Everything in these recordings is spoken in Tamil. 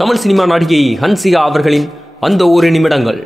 தமிழ் சினிமா நடிகை ஹன்சிகா அவர்களின் அந்த ஒரு நிமிடங்கள்.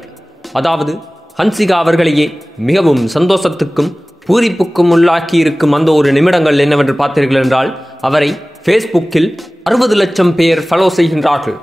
அதாவது ஹன்சிகா அவர்களையே மிகவும் சந்தோஷத்துக்கும் பூரிப்புக்கும் உள்ளாக்கி இருக்கும் அந்த ஒரு நிமிடங்கள் என்னவென்று பார்த்தீர்கள் என்றால் அவரை ஃபேஸ்புக்கில் அறுபது லட்சம் பேர் ஃபாலோ செய்கின்றார்கள்.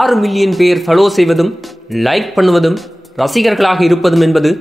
ஆறு மில்லியன் பேர் ஃபாலோ செய்வதும் லைக் பண்ணுவதும் ரசிகர்களாக இருப்பதும் என்பது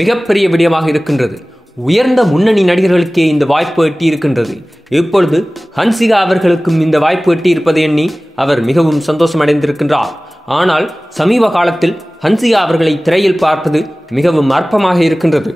மிகப்பெரிய விடயமாக இருக்கின்றது. உயர்ந்த முன்னணி நடிகர்களுக்கே இந்த வாய்ப்பு எட்டி இருக்கின்றது இப்பொழுது ஹன்சிகா அவர்களுக்கும் இந்த வாய்ப்பு எட்டி இருப்பதை எண்ணி அவர் மிகவும் சந்தோஷம் அடைந்திருக்கின்றார் ஆனால் சமீப காலத்தில் ஹன்சிகா அவர்களை திரையில் பார்ப்பது மிகவும் அற்பமாக இருக்கின்றது.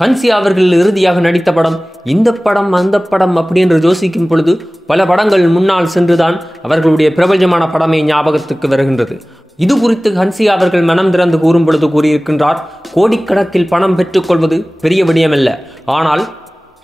ஹன்சியா அவர்கள் இறுதியாக நடித்த படம் இந்த படம் அந்த படம் அப்படி என்று யோசிக்கும் பொழுது பல படங்கள் முன்னால் சென்றுதான் அவர்களுடைய பிரபஞ்சமான படமே ஞாபகத்துக்கு வருகின்றது. இது குறித்து ஹன்சியா அவர்கள் மனம் திறந்து கூறும் பொழுது கூறியிருக்கின்றார் கோடிக்கணக்கில் பணம் பெற்றுக்கொள்வது பெரிய விடயமல்ல. ஆனால்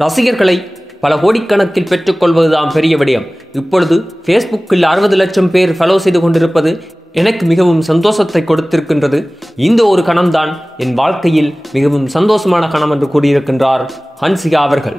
ரசிகர்களை பல கோடிக்கணக்கில் பெற்றுக்கொள்வதுதான் பெரிய விடயம். இப்பொழுது ஃபேஸ்புக்கில் அறுபது லட்சம் பேர் ஃபாலோ செய்து கொண்டிருப்பது எனக்கு மிகவும் சந்தோஷத்தை கொடுத்திருக்கின்றது. இந்த ஒரு கணம்தான் என் வாழ்க்கையில் மிகவும் சந்தோஷமான கணம் என்று கூறியிருக்கின்றார் ஹன்சிகா அவர்கள்.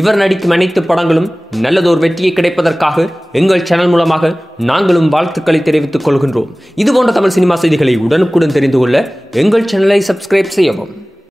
இவர் நடிக்கும் அனைத்து படங்களும் நல்லதோர் வெற்றியை கிடைப்பதற்காக எங்கள் சேனல் மூலமாக நாங்களும் வாழ்த்துக்களை தெரிவித்துக் கொள்கின்றோம். இதுபோன்ற தமிழ் சினிமா செய்திகளை உடனுக்குடன் தெரிந்து கொள்ள எங்கள் சேனலை சப்ஸ்கிரைப் செய்யவும்.